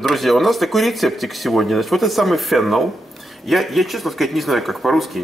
Друзья, у нас такой рецептик сегодня. Значит, вот этот самый феннел. Я, я, честно сказать, не знаю, как по-русски.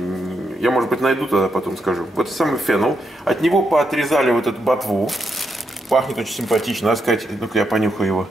Я, может быть, найду тогда потом скажу. Вот этот самый феннел. От него поотрезали вот эту ботву. Пахнет очень симпатично. Надо сказать, ну-ка я понюхаю его.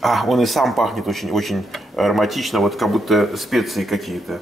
А, он и сам пахнет очень-очень ароматично, вот как будто специи какие-то.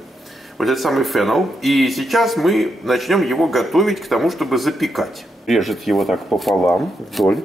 Вот этот самый феннел. И сейчас мы начнем его готовить к тому, чтобы запекать. Режет его так пополам, вдоль.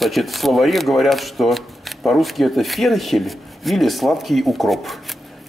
Значит, в словаре говорят, что по-русски это фенхель или сладкий укроп.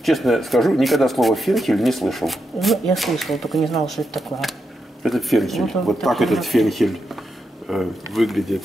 Честно скажу, никогда слова фенхель не слышал. Ну, я слышала, только не знала, что это такое. Это фенхель. Вот Вот, так этот вот. фенхель э, выглядит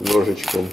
ножичком.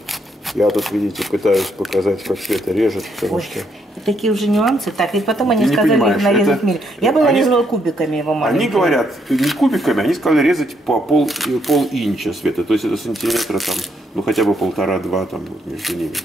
Я тут, видите, пытаюсь показать, как все это режет, потому Ой, что и такие уже нюансы. Так, и потом они Ты не сказали понимаешь, нарезать это- мили. Я бы они- нарезала кубиками его они маленькими. говорят не кубиками, они сказали резать по пол, пол инча света, то есть это сантиметра там, ну хотя бы полтора-два там вот между ними.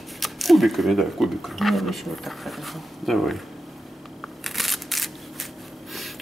Кубиками, да, кубиками. Ну, я бы еще вот так хорошо. Давай.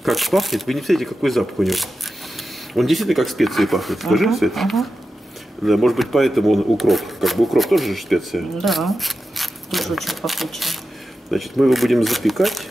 Как пахнет, вы не представляете, какой запах у него. Он действительно как специи пахнет. Скажи, Свет. Да, может быть, поэтому он укроп. Как бы укроп тоже же специя. Да, тоже очень пахучий. Значит, мы его будем запекать.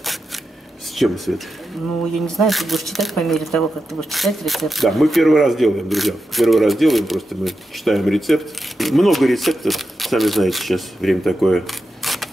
С чем, Свет? Ну, я не знаю, ты будешь читать по мере того, как ты будешь читать рецепт. Да, мы первый раз делаем, друзья. Первый раз делаем, просто мы читаем рецепт. Много рецептов, сами знаете, сейчас время такое.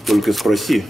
Только спроси,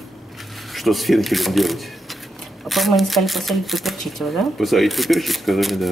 что с фенхелем делать. А по-моему, они сказали посолить, поперчить его, да? Посадить поперчик, сказали, да.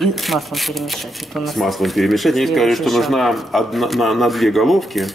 И с маслом перемешать. Нас с маслом перемешать. Они сказали, что нужна одна, на, на две головки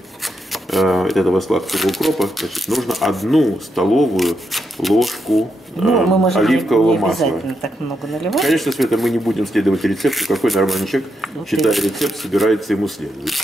э, этого сладкого укропа, значит, нужно одну столовую ложку э, Ну, мы можем не- оливкового не масла. обязательно так много наливать. Конечно, Света, мы не будем следовать рецепту. Какой нормальный человек, Ну, читая ты- рецепт, собирается ему следовать.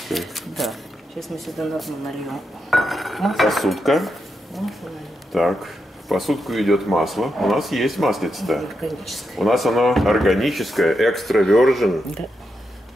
Да. Сейчас мы сюда дно нальем. Масло. Посудка. Масло. Так, посудку идет масло. У нас есть маслица. У нас оно органическое, экстра virgin. Да.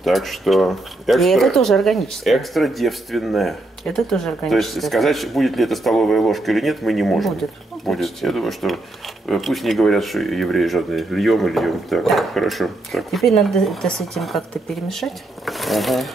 Так что И это экстра, тоже органическое. экстра девственное. Это тоже То органическое. есть сказать, будет ли это столовая ложка или нет, мы не можем. Будет. Ну, Будет. Я думаю, что э, пусть не говорят, что евреи жадные. Льем и льем. Так, хорошо. Так. Теперь надо это с этим как-то перемешать.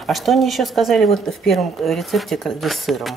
А что они еще сказали вот в первом э, рецепте, где с сыром?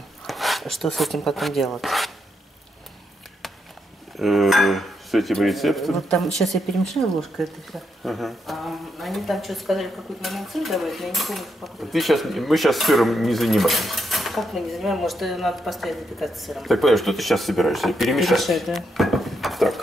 Что с этим потом делать? Э, с этим рецептом. Вот там сейчас я перемешаю ложкой это все. они там что-то сказали, какой-то момент сыр давать, но я не помню, какой. Ты сейчас, мы сейчас сыром не занимаемся. Как мы не занимаем, может, надо поставить запекаться сыром. Так, понимаешь, что ты сейчас собираешься? Перемешать. Перемешать, да. Так,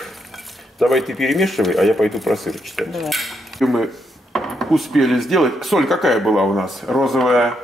давай ты перемешивай, а я пойду про сыр читать. Давай. Мы успели сделать. Соль какая была у нас? Розовая.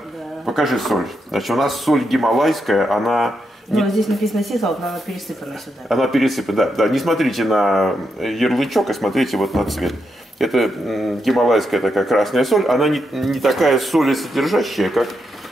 Покажи соль. Значит, у нас соль гималайская, она Ну, а здесь написано сисал, но она пересыпана сюда. Она пересыпана, да, да. Не смотрите на ярлычок, а смотрите вот на цвет. Это гималайская такая красная соль. Она не, не такая солесодержащая, как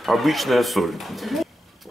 обычная соль.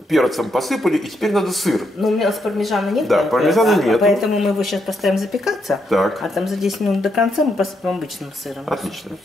Перцем посыпали, и теперь надо сыр. Ну, у меня с пармезана нет. Да, пармезана а- нету. Поэтому мы его сейчас поставим запекаться. Так. А там за 10 минут до конца мы посыпем обычным сыром. Отлично.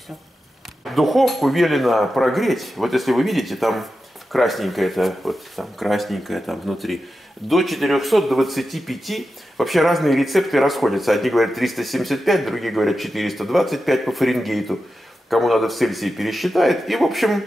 Духовку велено прогреть. Вот если вы видите, там красненькое это, вот там красненькое там внутри. До 425. Вообще разные рецепты расходятся. Одни говорят 375, другие говорят 425 по Фаренгейту. Кому надо в Цельсии пересчитает. И, в общем,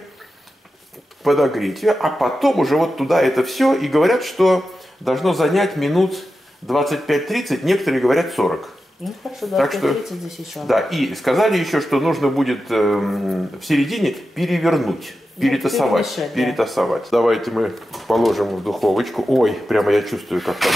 подогреть ее. А потом уже вот туда это все. И говорят, что должно занять минут 25-30. Некоторые говорят 40. Ну, хорошо, да, Так что- 30 здесь еще. Да, и сказали еще, что нужно будет эм, в середине перевернуть, перетасовать. да. перетасовать. Давайте мы положим в духовочку. Ой, прямо я чувствую, как там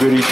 горячо,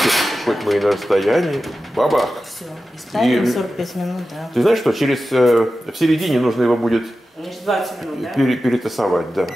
хоть мы и на расстоянии. Баба, Все. И ставим И- 45 минут, да. ты знаешь, что через э, в середине нужно его будет Значит, 20 минут, да? пере- перетасовать, да.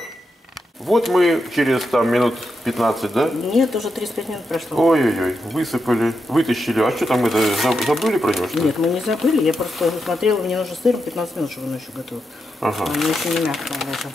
Вот мы через там минут 15, да? Нет, уже 35 минут прошло. Ой-ой-ой, высыпали, вытащили. А что там это, заб- забыли про него, что ли? Нет, мы не забыли, я просто смотрела, мне нужно сыр 15 минут, чтобы он еще готов. Ага. Он еще не мягкий даже.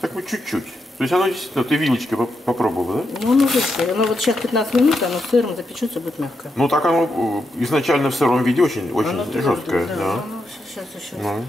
Так мы чуть-чуть. То есть оно действительно, ты вилочкой поп- попробовал, да? Ну, оно выше. Оно вот сейчас 15 минут, оно сыром запечется, будет мягкое. Ну так оно э, изначально в сыром виде очень, очень Оно твердое, жесткое. Да, Да. оно сейчас еще... Ну,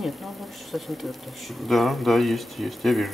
Нет, ну оно совсем твердое еще. да, да, есть, есть, я вижу.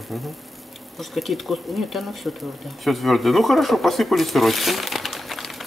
Может, какие-то кос... Нет, оно все твердое. Все твердое. Ну хорошо, посыпали сырочком.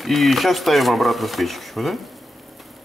И сейчас ставим обратно в печь. Почему, да?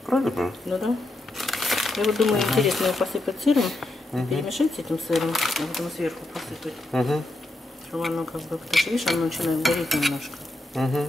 Правильно понимаю? Ну да. Я вот думаю, интересно его посыпать сыром, перемешать с этим сыром, а потом сверху посыпать. Чтобы оно как бы, ты же видишь, оно начинает гореть немножко. Угу.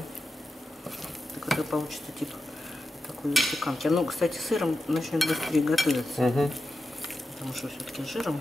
Так это получится типа такой запеканки. Оно, кстати, сыром начнет быстрее готовиться. Угу. Потому что все-таки жиром.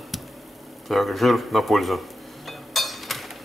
Так, жир на пользу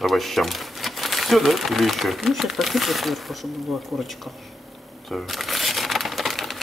овощам. Все, да? Или еще? Ну, сейчас посыплю сверху, чтобы была корочка. Так.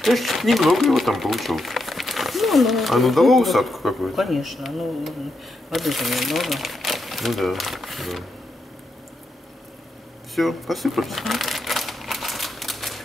Я ж немного его там получил. Ну, оно, Оно дало ну, усадку какую-то? Конечно, ну, м, воды же немного. Ну да, да. Все, посыпались.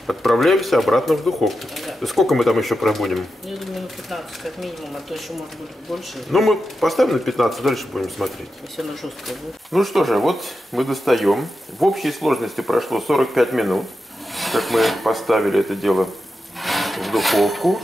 Отправляемся обратно в духовку. Сколько мы там еще пробудем? Я думаю, минут 15 как минимум, а то еще может быть больше, Ну, мы поставим на 15, дальше будем смотреть. если оно жесткое будет. Ну что же, вот мы достаем. В общей сложности прошло 45 минут, как мы поставили это дело в духовку.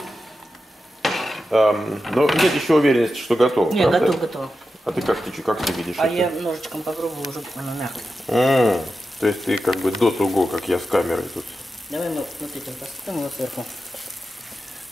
Ам, но нет еще уверенности, что готово. Не, правда? готово, готово. А ты как, ты, как ты видишь А это? я ножичком попробовала, уже оно мягкое. То есть ты как бы до того, как я с камерой тут. Давай мы вот этим посыпем его сверху.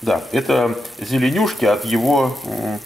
Да, это зеленюшки от его,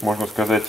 можно сказать,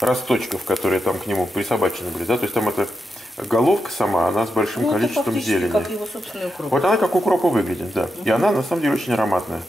росточков, которые там к нему присобачены были. Да? То есть там эта головка сама, она с большим Ну, это количеством фактически зелени. как его собственный укроп. Вот она как укропа выглядит, да. И она на самом деле очень ароматная,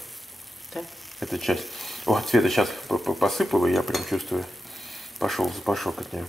Да. эта часть. Вот Света сейчас посыпала, я прям чувствую, пошел запашок от нее.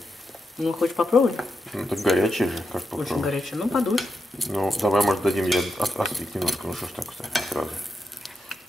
Ну, хочешь попробовать? Ну, так горячая же, как Очень попробуй. горячее. Ну, подуй. Ну, давай, может, дадим ей от- остыть немножко. Ну, что ж так, сразу.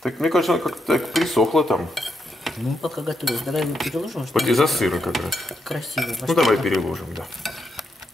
Так, мне кажется, она как-то так присохла там. Ну, пока готовилась. Давай его переложим, Вот из-за сыра как раз. красиво. Ну, давай переложим, да.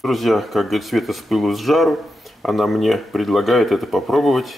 Друзья, как говорит Света, с пылу с жару. Она мне предлагает это попробовать.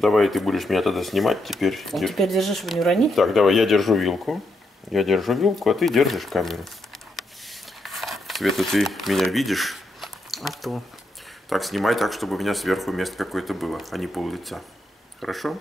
Давай ты будешь меня тогда снимать теперь. Ну, теперь держи, чтобы не уронить. Так, давай, я держу вилку. Я держу вилку, а ты держишь камеру. Света, ты меня видишь? А то. Так, снимай так, чтобы у меня сверху место какое-то было, а не пол лица. Хорошо?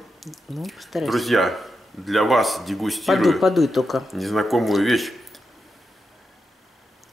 Ну, постарайся. Друзья, для вас Подуй, дегустирую подуй только. незнакомую вещь.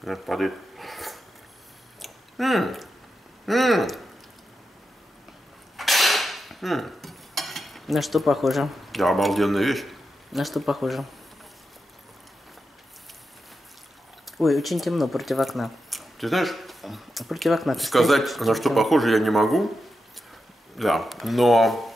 На, падает. На что похоже? Да, обалденная вещь. На что похоже? Ой, очень темно против окна. Ты знаешь, Против окна. ты сказать, стоишь? на что похоже, я не могу. Да, но,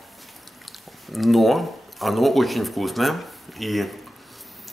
но оно очень вкусное. И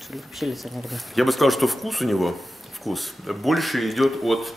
Что вообще лица не я бы сказал, что вкус у него, вкус, больше идет от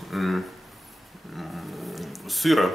сыра.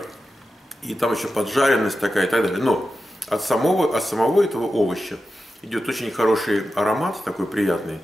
И там еще поджаренность такая и так далее. Но от самого, от самого этого овоща идет очень хороший аромат, такой приятный.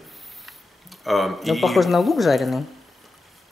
А, Ну, и- похоже на лук жареный.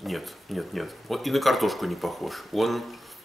Нет, нет, нет. Он и на картошку не похож. Он,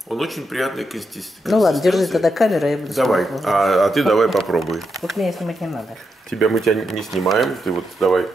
он очень приятный консистенции. Ну ладно, держи тогда камеру, я буду Давай, снимать. а, а ты давай попробуй. Вот меня снимать не надо. Тебя мы тебя не снимаем, ты вот давай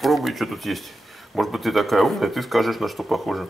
пробуй, что тут есть. Может быть, ты такая умная, ты скажешь, на что похоже.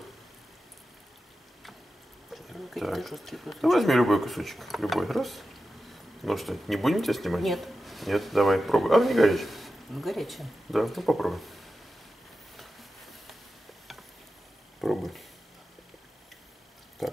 Кусочки. Ну, возьми любой кусочек, любой. Раз. Ну что, не будем тебя снимать? Нет. Нет, давай, пробуй. А, не горячий. Ну, горячее. Да, ну попробуй. Пробуй. Так.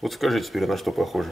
Вот скажи теперь, на что похоже.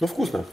Ну, вкусно.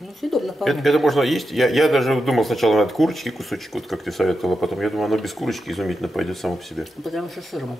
Ну, съедобно Это, вполне. это можно есть. Я, я даже думал сначала от курочки кусочек, вот как ты советовала, а потом я думаю, оно без курочки изумительно пойдет само по себе. Потому что сыром.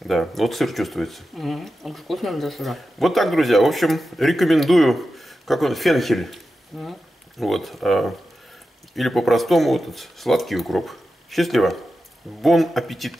Да, вот сыр чувствуется. Угу. Он вкусный для сыра. Вот так, друзья. В общем, рекомендую, как он, фенхель. Вот. а, или по-простому этот сладкий укроп. Счастливо. Бон аппетит.